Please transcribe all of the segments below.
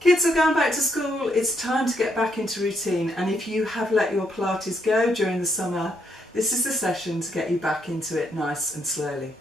Kids are going back to school, it's time to get back into routine and if you have let your Pilates go during the summer, this is the session to get you back into it nice and slowly.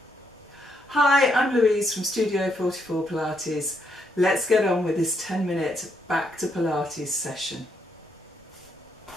Hi, I'm Louise from Studio 44 Pilates. Let's get on with this 10 minute back to Pilates session.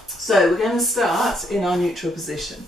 So we're going to start in our neutral position.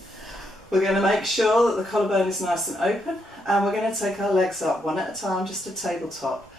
We're going to make sure that the collarbone is nice and open and we're going to take our legs up one at a time, just a tabletop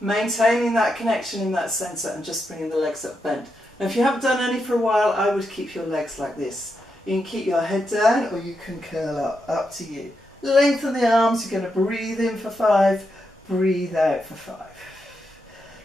maintaining that connection in that centre and just bringing the legs up bent. Now if you haven't done any for a while, I would keep your legs like this. You can keep your head down or you can curl up, up to you. Lengthen the arms, you're going to breathe in for five, breathe out for five.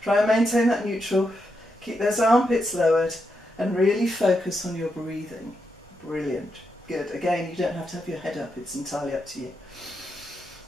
Try and maintain that neutral, keep those armpits lowered and really focus on your breathing. Brilliant. Good. Again, you don't have to have your head up, it's entirely up to you.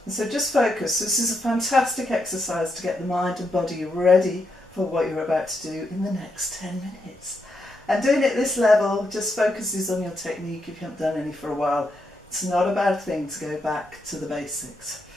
And so just focus. This is a fantastic exercise to get the mind and body ready for what you're about to do in the next 10 minutes. And doing it this level just focuses on your technique if you haven't done any for a while. It's not a bad thing to go back to the basics.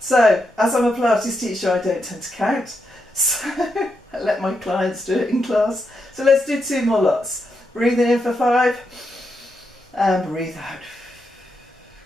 So, as I'm a Pilates teacher, I don't tend to count. So, I let my clients do it in class. So let's do two more lots. Breathing in for five, and breathe out.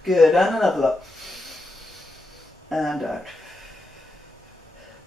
Good, and another lot and out.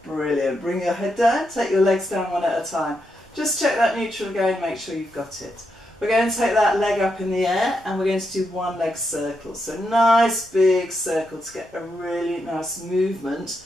Brilliant. Bring your head down, take your legs down one at a time. Just check that neutral again, make sure you've got it. We're going to take that leg up in the air and we're going to do one leg circle. So nice big circle to get a really nice movement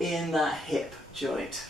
in that hip joint.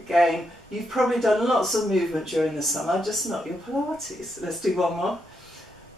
Again, you've probably done lots of movement during the summer, just not your Pilates. Let's do one more.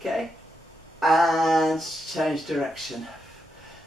Okay, and change direction.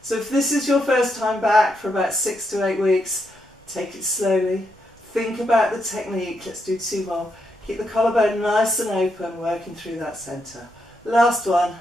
So if this is your first time back for about six to eight weeks, take it slowly. Think about the technique. Let's do two more. Keep the collarbone nice and open, working through that centre. Last one.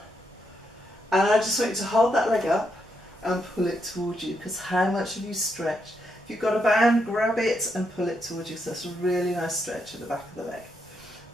And I just want you to hold that leg up and pull it towards you because how much have you stretched? If you've got a band, grab it and pull it towards you. So that's a really nice stretch at the back of the leg.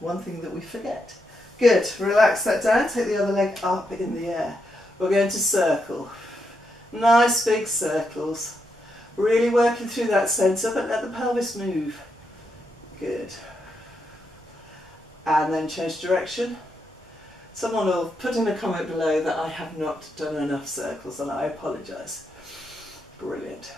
One thing that we forget. Good. Relax that down. Take the other leg up in the air. We're going to circle. Nice big circles. Really working through that centre, but let the pelvis move. Good. And then change direction. Someone will put in a comment below that I have not done enough circles and I apologise. Brilliant.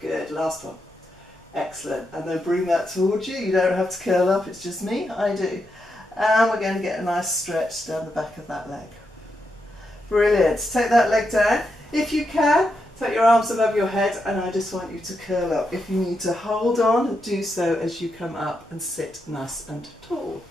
Good, last one. Excellent. And then bring that towards you. You don't have to curl up, it's just me, I do. And we're going to get a nice stretch down the back of that leg. Brilliant. Take that leg down. If you can, take your arms above your head and I just want you to curl up. If you need to hold on, do so as you come up and sit nice and tall.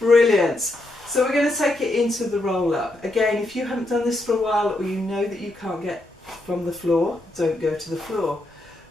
Brilliant. So we're going to take it into the roll up. Again, if you haven't done this for a while or you know that you can't get from the floor, don't go to the floor.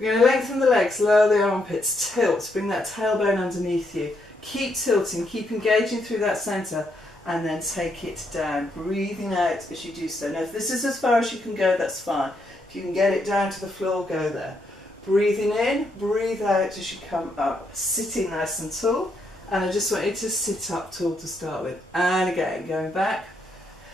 We're going to lengthen the legs, lower the armpits, tilt, bring that tailbone underneath you. Keep tilting, keep engaging through that centre and then take it down, breathing out as you do so. Now if this is as far as you can go, that's fine. If you can get it down to the floor, go there. Breathing in, breathe out as you come up, sitting nice and tall. And I just want you to sit up tall to start with. And again, going back.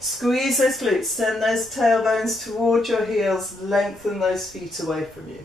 Squeeze those glutes, send those tailbones towards your heels, lengthen those feet away from you.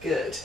Good.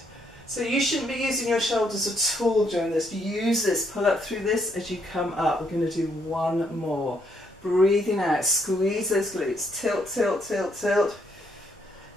So you shouldn't be using your shoulders at all during this. Use this, pull up through this as you come up. We're going to do one more. Breathing out, squeeze those glutes, tilt, tilt, tilt, tilt.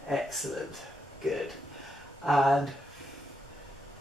Excellent, good. And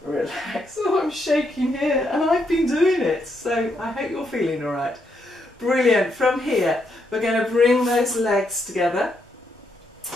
relax. Oh, I'm shaking here and I've been doing it. So I hope you're feeling all right. Brilliant. From here, we're going to bring those legs together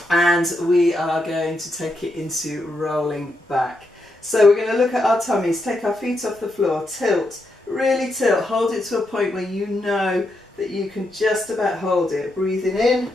and we are going to take it into rolling back. So we're going to look at our tummies, take our feet off the floor, tilt, really tilt, hold it to a point where you know that you can just about hold it. Breathing in,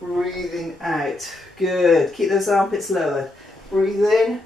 breathing out. Good. Keep those armpits lowered. Breathe in,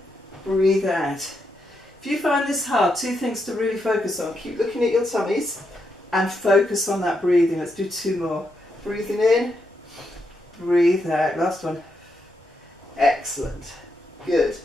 breathe out. If you find this hard, two things to really focus on. Keep looking at your tummies and focus on that breathing. Let's do two more. Breathing in, breathe out. Last one. Excellent. Good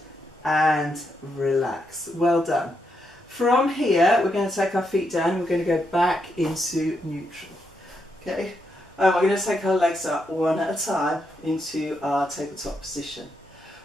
and relax. Well done. From here, we're going to take our feet down. We're going to go back into neutral. Okay, and we're going to take our legs up one at a time into our tabletop position.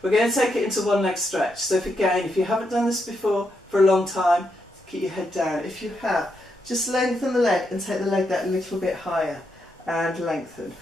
We're going to take it into one leg stretch. So if again, if you haven't done this before for a long time, keep your head down. If you have, just lengthen the leg and take the leg that little bit higher and lengthen.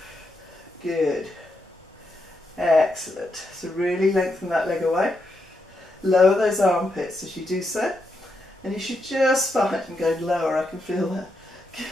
Good. Excellent. So really lengthen that leg away. Lower those armpits as you do so. And you should just find, I'm going lower, I can feel that. Good.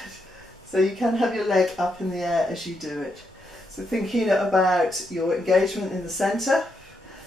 So you can have your leg up in the air as you do it. So thinking about your engagement in the centre.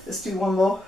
Let's do one more.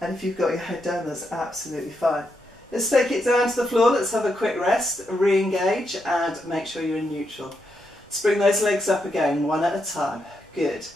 And if you've got your head down, that's absolutely fine. Let's take it down to the floor. Let's have a quick rest, re-engage and make sure you're in neutral. Let's bring those legs up again, one at a time. Good.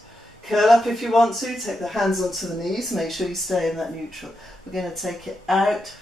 Curl up if you want to. Take the hands onto the knees. Make sure you stay in that neutral. We're going to take it out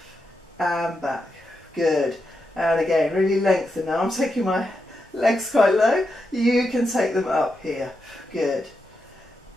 and back. Good. And again, really lengthen. Now I'm taking my legs quite low. You can take them up here. Good.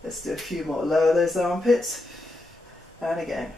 Let's do a few more. Lower those armpits. And again.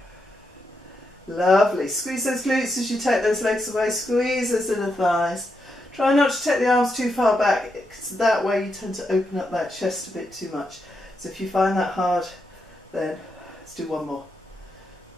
Lovely. Squeeze those glutes as you take those legs away. Squeeze those inner thighs. Try not to take the arms too far back that way you tend to open up that chest a bit too much. So if you find that hard, then let's do one more.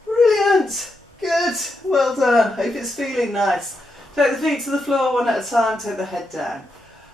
Brilliant. Good. Well done. Hope it's feeling nice. Take the feet to the floor one at a time. Take the head down.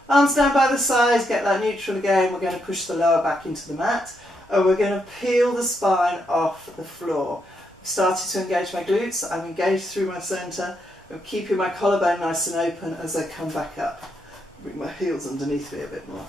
Arms down by the sides. Get that neutral again. We're going to push the lower back into the mat. And we're going to peel the spine off the floor I've started to engage my glutes. I'm engaged through my centre. I'm keeping my collarbone nice and open as I come back up. Bring my heels underneath me a bit more.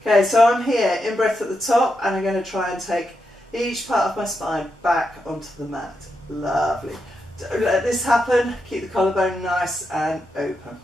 Okay, so I'm here, in breath at the top, and I'm going to try and take each part of my spine back onto the mat. Lovely. Don't let this happen. Keep the collarbone nice and open.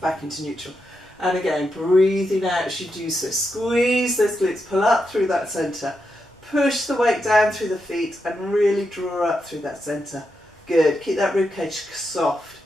Back into neutral. And again, breathing out as you do so. Squeeze those glutes, pull up through that centre. Push the weight down through the feet and really draw up through that centre. Good. Keep that ribcage soft.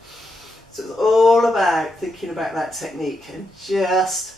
So it's all about thinking about that technique and just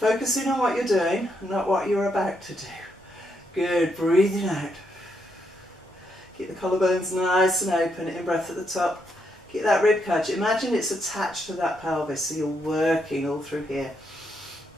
focusing on what you're doing, not what you're about to do. Good. Breathing out. Keep the collarbones nice and open. In breath at the top. Keep that ribcage. Imagine it's attached to that pelvis, so you're working all through here.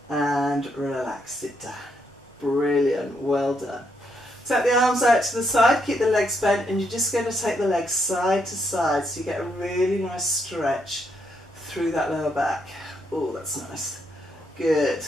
And relax it down. Brilliant. Well done. Take the arms out to the side, keep the legs bent, and you're just going to take the legs side to side so you get a really nice stretch through that lower back. Oh, that's nice. Good.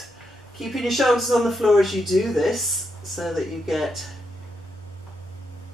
Keeping your shoulders on the floor as you do this so that you get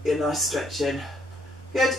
your nice stretch in. Good.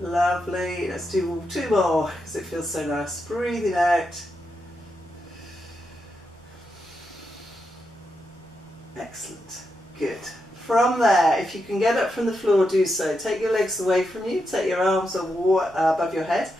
Lovely. Let's do two more because it feels so nice. Breathing out. Excellent. Good. From there, if you can get up from the floor, do so. Take your legs away from you. Take your arms uh, above your head.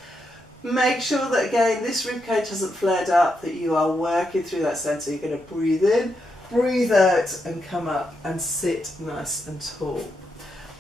Make sure that, again, this ribcage hasn't flared up, that you are working through that centre. You're going to breathe in, breathe out, and come up and sit nice and tall.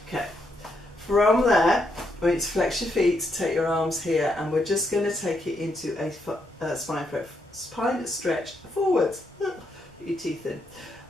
Okay. From there, we need to flex your feet, take your arms here, and we're just going to take it into a uh, spine, spine stretch forwards. Put your teeth in.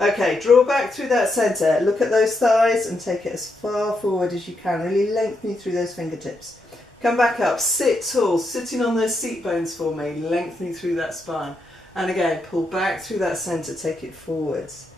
Okay, draw back through that centre. Look at those thighs and take it as far forward as you can. Really lengthening through those fingertips. Come back up, sit tall, sitting on those seat bones for me, lengthening through that spine. And again, pull back through that centre, take it forwards.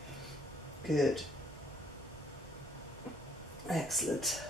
Good. Excellent.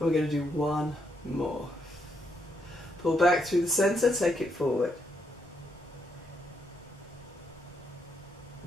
And we're going to do one more. Pull back through the centre, take it forward.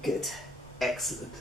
Good. Excellent.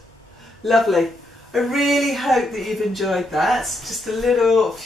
Lovely. I really hope that you've enjoyed that. Just a little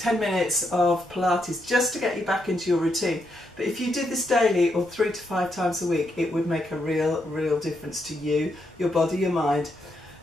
10 minutes of Pilates just to get you back into your routine. But if you did this daily or three to five times a week, it would make a real, real difference to you, your body, your mind.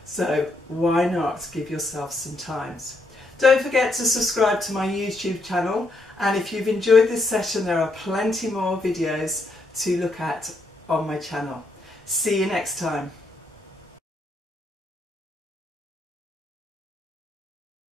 So why not give yourself some times? Don't forget to subscribe to my YouTube channel. And if you've enjoyed this session, there are plenty more videos to look at on my channel. See you next time.